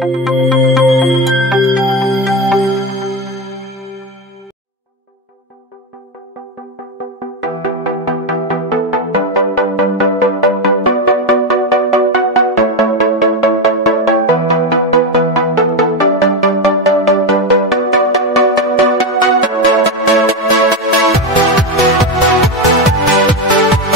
Música